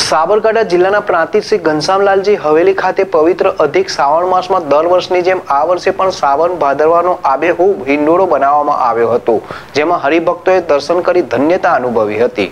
સાબરકાંઠા જિલ્લાના પ્રાંતિજ શ્રી ઘનશ્યામલાલજી હવેલી ખાતે પવિત્ર અધિક શ્રાવણ માસમાં દર વર્ષની જેમ આ વર્ષે પણ શ્રાવણ ભાદરવાનો આબેહૂબ હિંડોળો બનાવવામાં આવ્યો હતો, જેમાં હરિભક્તોએ દર્શન કરી ધન્યતા અનુભવી હતી.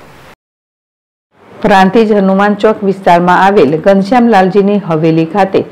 પ્રાંતિજ હનુમાન ચોક વિસ્તારમાં આવેલ ઘનશ્યામલાલજીની હવેલી ખાતે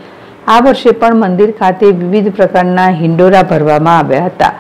આ વર્ષે પણ મંદિર ખાતે વિવિધ પ્રકારના હિંડોરા ભરવામાં આવ્યા હતા,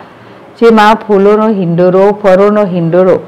જેમાં ફૂલોનો હિંડોરો ફળોનો હિંડોરો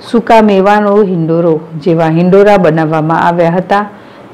સૂકા મેવાનો હિંડોરો જેવા હિંડોરા બનાવવામાં આવ્યા હતા.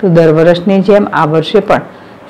તો દર વર્ષની જેમ આ વર્ષે પણ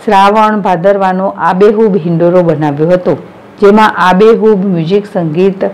શ્રાવણ ભાદરવાનો આબેહૂબ હિંડોરો બનાવ્યો હતો, જેમાં આબેહૂબ મ્યુઝિક, સંગીત,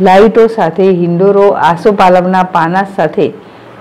લાઇટો સાથે હિંડોરો આસોપાલવના પાના સાથે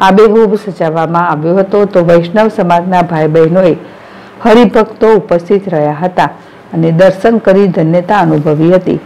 આબેહૂબ સજાવવામાં આવ્યો હતો. તો વૈષ્ણવ સમાજના ભાઈ બહેનોએ હરિભક્તો ઉપસ્થિત રહ્યા હતા અને દર્શન કરી ધન્યતા અનુભવી હતી.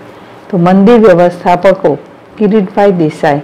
તો મંદિર વ્યવસ્થાપકો કિરીટભાઈ દેસાઈ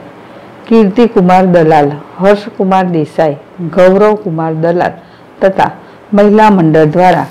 કીર્તિકુમાર દલાલ હર્ષકુમાર દેસાઈ, ગૌરવ કુમાર દલાલ તથા મહિલા મંડળ દ્વારા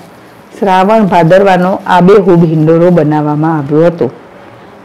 શ્રાવણ ભાદરવાનો આબેહૂબ હિંડોરો બનાવવામાં આવ્યો હતો.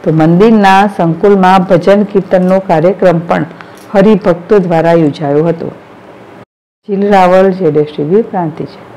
તો મંદિરના સંકુલમાં ભજન કીર્તનનો કાર્યક્રમ પણ હરિભક્તો દ્વારા યોજાયો હતો. જીલ રાવલ, જેડેશ ટીવી પ્રાંતિજ ને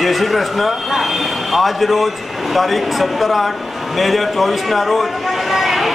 જય શ્રી કૃષ્ણ. આજ રોજ તારીખ સત્તર આઠ બે હજાર ચોવીસના રોજ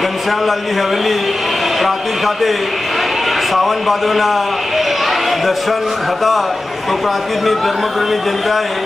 ઘનશ્યામલાલજી હવેલી પ્રાંતિજ ખાતે સાવન ભાદવના દર્શન હતા. તો પ્રાંતિજની ધર્મપ્રેમી જનતાએ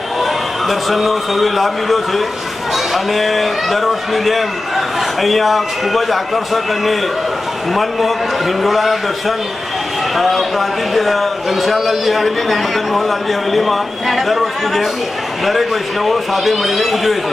દર્શનનો સૌએ લાભ લીધો છે અને દર વર્ષની જેમ અહીંયા ખૂબ જ આકર્ષક અને મનમોહક હિંડોળાના દર્શન પ્રાંતિજ ઘનશ્યામલાલજી હવેલી અને મદન મોહનલાલજી હવેલીમાં દર વર્ષની જેમ દરેક વૈષ્ણવો સાથે મળીને ઉજવે છે.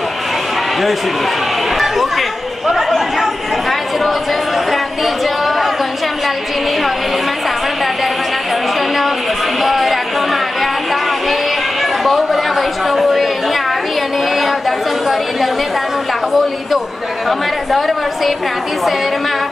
જય શ્રી કૃષ્ણ. આજ રોજ પ્રાંતિજ ઘનશ્યામલાલજીની હવેલીમાં શ્રાવણ ભાદરવાના દર્શન રાખવામાં આવ્યા હતા અને બહુ બધા વૈષ્ણવોએ અહીંયા આવી અને દર્શન કરી ધન્યતાનો લીધો. અમારા દર વર્ષે પ્રાંતિજ શહેરમાં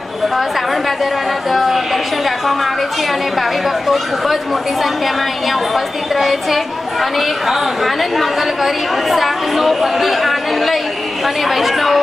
શ્રાવણ ભાદરવાના દર્શન રાખવામાં આવે છે અને ભાવિ ભક્તો ખૂબ જ મોટી સંખ્યામાં અહીંયા ઉપસ્થિત રહે છે અને આનંદ મંગલ કરી ઉત્સાહનો આનંદ લઈ અને વૈષ્ણવો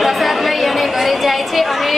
પ્રસાદ લઈ અને ઘરે જાય છે અને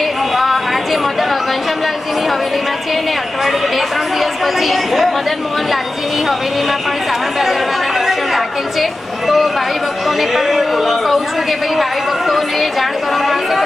આજે મદન ઘનશ્યામલાલજીની હવેલીમાં છે ને અઠવાડિયું બે, ત્રણ દિવસ પછી મદન મોહન લાલજીની હવેલીમાં પણ શ્રાવણ ભાદરવાના દર્શન રાખેલ છે. તો ભાવિ ભક્તોને પણ હું કહું છું કે ભાઈ, ભાવિ ભક્તોને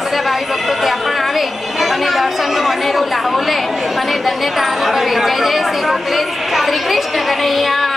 બધા ભાવિ ભક્તો ત્યાં પણ આવે અને દર્શનનો અનેરો લાહો લે અને ધન્યતા અનુભવે. જય જય શ્રી ગોકલેશ શ્રી કૃષ્ણ કનૈયા.